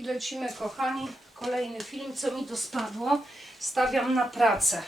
I lecimy, kochani. Kolejny film, co mi tu spadło. Stawiam na pracę.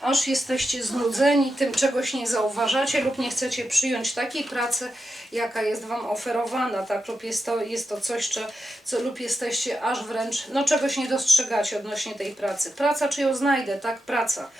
Aż jesteście znudzeni, tym czegoś nie zauważacie lub nie chcecie przyjąć takiej pracy, jaka jest Wam oferowana, tak? Lub jest to, jest to coś, co, co lub jesteście aż wręcz, no czegoś nie dostrzegacie odnośnie tej pracy. Praca, czy ją znajdę, tak? Praca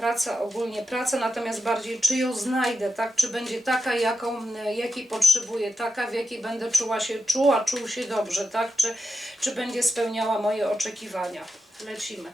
praca, ogólnie praca, natomiast bardziej czy ją znajdę, tak, czy będzie taka, jaką, jakiej potrzebuję, taka, w jakiej będę czuła się, czuła, czuł się dobrze, tak, czy, czy będzie spełniała moje oczekiwania. Lecimy.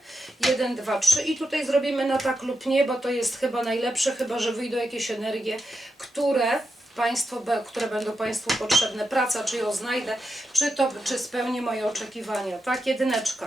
1, 2, 3 i tutaj zrobimy na tak lub nie, bo to jest chyba najlepsze, chyba że wyjdą jakieś energie, które Państwo, które będą Państwu potrzebne. Praca, czy ją znajdę, czy to, czy spełni moje oczekiwania. Tak, jedyneczka.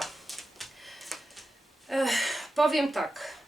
Ech, powiem tak.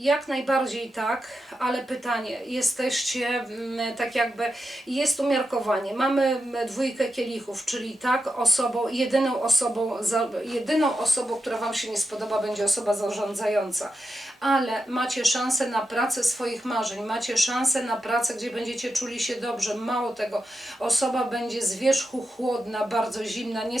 Jak najbardziej tak, ale pytanie, jesteście mm, tak jakby, jest umiarkowanie. Mamy mm, dwójkę kielichów, czyli tak osobą, jedyną osobą, jedyną osobą, która Wam się nie spodoba, będzie osoba zarządzająca. Ale macie szansę na pracę swoich marzeń, macie szansę na pracę, gdzie będziecie czuli się dobrze. Mało tego, osoba będzie z wierzchu chłodna, bardzo zimna, nie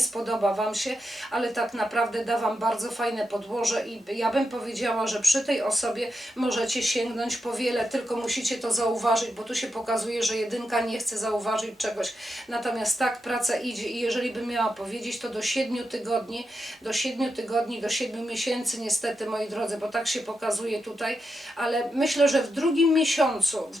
spodoba Wam się, ale tak naprawdę da Wam bardzo fajne podłoże i ja bym powiedziała, że przy tej osobie możecie sięgnąć po wiele, tylko musicie to zauważyć, bo tu się pokazuje, że jedynka nie chce zauważyć czegoś. Natomiast tak praca idzie i jeżeli bym miała powiedzieć, to do 7 tygodni, do 7 tygodni, do 7 miesięcy niestety, moi drodzy, bo tak się pokazuje tutaj, ale myślę, że w drugim miesiącu, w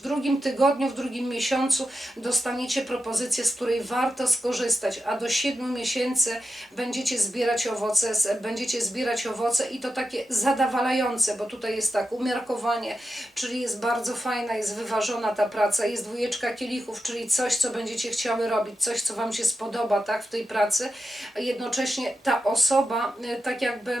drugim tygodniu, w drugim miesiącu dostaniecie propozycję, z której warto skorzystać, a do 7 miesięcy będziecie zbierać owoce, będziecie zbierać owoce i to takie zadawalające, bo tutaj jest tak, umiarkowanie, czyli jest bardzo fajna, jest wyważona ta praca, jest dwójeczka kielichów, czyli coś, co będziecie chciały robić, coś, co Wam się spodoba, tak, w tej pracy, jednocześnie ta osoba, e, tak jakby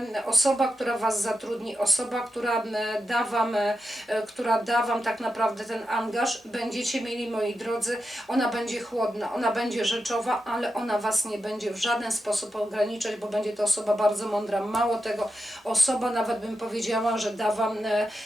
osoba, która Was zatrudni, osoba, która e, da Wam, e, e, która da Wam tak naprawdę ten angaż, będziecie mieli, moi drodzy, ona będzie chłodna, ona będzie rzeczowa, ale ona Was nie będzie w żaden sposób ograniczać, bo będzie to osoba bardzo mądra. Mało tego, osoba nawet bym powiedziała, że da Wam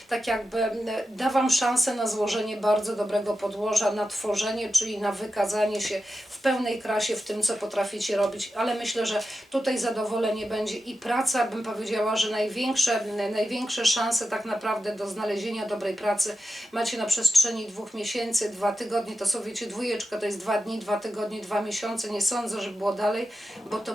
tak jakby, e, da Wam szansę na złożenie bardzo dobrego podłoża, na tworzenie, czyli na wykazanie się w pełnej krasie w tym, co potraficie robić, ale myślę, że tutaj zadowolenie będzie i praca, bym powiedziała, że największe, największe szanse tak naprawdę do znalezienia dobrej pracy macie na przestrzeni dwóch miesięcy, dwa tygodnie, to są wiecie, dwójeczka to jest dwa dni, dwa tygodnie, dwa miesiące, nie sądzę, że było dalej, bo to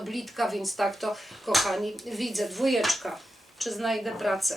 blitka, więc tak to, kochani, widzę, dwójeczka, czy znajdę pracę.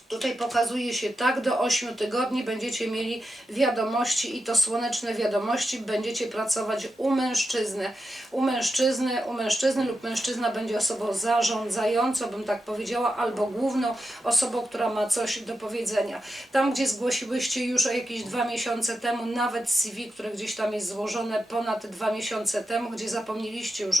Tutaj pokazuje się tak, do 8 tygodni będziecie mieli wiadomości i to słoneczne wiadomości, będziecie pracować u mężczyzny. U mężczyzny, u mężczyzny lub mężczyzna będzie osobą zarządzającą, bym tak powiedziała, albo główną osobą, która ma coś do powiedzenia. Tam, gdzie zgłosiłyście już jakieś dwa miesiące temu, nawet CV, które gdzieś tam jest złożone ponad dwa miesiące temu, gdzie zapomnieliście już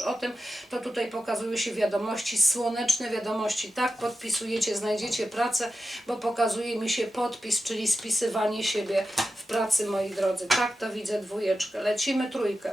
o tym, to tutaj pokazują się wiadomości, słoneczne wiadomości. Tak, podpisujecie, znajdziecie pracę, bo pokazuje mi się podpis, czyli spisywanie siebie w pracy, moi drodzy. Tak to widzę dwójeczkę. Lecimy trójkę.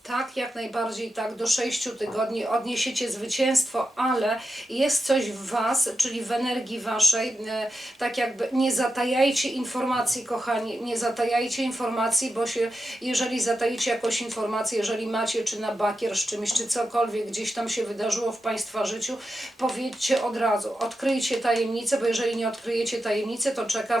Tak, jak najbardziej tak, do 6 tygodni odniesiecie zwycięstwo, ale jest coś w Was, czyli w energii Waszej, e, tak jakby nie zatajajcie informacji, kochani, nie zatajajcie informacji, bo się, jeżeli zataicie jakąś informację, jeżeli macie czy na bakier z czymś, czy cokolwiek gdzieś tam się wydarzyło w Państwa życiu, powiedzcie od razu, odkryjcie tajemnicę, bo jeżeli nie odkryjecie tajemnicy, to czeka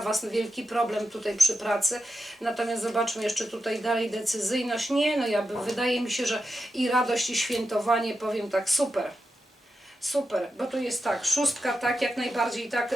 Was wielki problem tutaj przy pracy. Natomiast zobaczmy jeszcze tutaj dalej decyzyjność. Nie, no ja by, wydaje mi się, że i radość, i świętowanie, powiem tak, super. Super, bo tu jest tak, szóstka tak, jak najbardziej tak,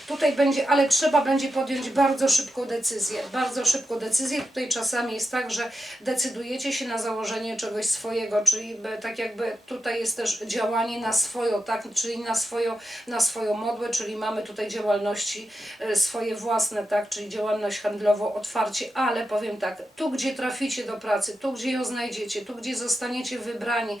tutaj będzie, ale trzeba będzie podjąć bardzo szybką decyzję, bardzo szybką decyzję, tutaj czasami jest tak, że decydujecie się na założenie czegoś swojego, czyli by- tak jakby tutaj jest też działanie na swoją, tak, czyli na swoją, na swoją modłę, czyli mamy tutaj działalności e, swoje własne, tak, czyli działalność handlową, otwarcie, ale powiem tak, tu gdzie traficie do pracy, tu gdzie ją znajdziecie, tu gdzie zostaniecie wybrani,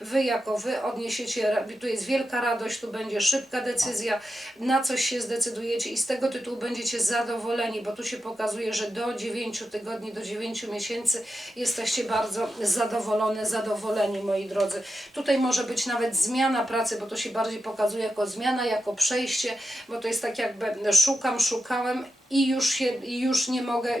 wy jako wy odniesiecie, tu jest wielka radość, tu będzie szybka decyzja, na coś się zdecydujecie i z tego tytułu będziecie zadowoleni, bo tu się pokazuje, że do 9 tygodni, do 9 miesięcy jesteście bardzo zadowolone, zadowoleni, moi drodzy. Tutaj może być nawet zmiana pracy, bo to się bardziej pokazuje jako zmiana, jako przejście, bo to jest tak jakby szukam, szukałem i już, się, już nie mogę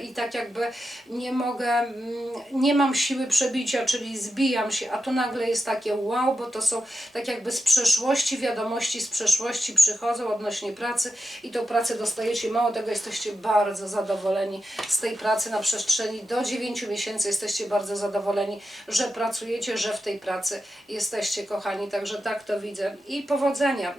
i tak jakby nie mogę, mm, nie mam siły przebicia, czyli zbijam się, a tu nagle jest takie wow, bo to są tak jakby z przeszłości, wiadomości z przeszłości przychodzą odnośnie pracy i tą pracę dostajecie, mało tego jesteście bardzo zadowoleni z tej pracy na przestrzeni. Do 9 miesięcy jesteście bardzo zadowoleni, że pracujecie, że w tej pracy jesteście kochani, także tak to widzę. I powodzenia,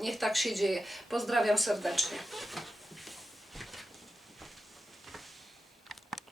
niech tak się dzieje. Pozdrawiam serdecznie.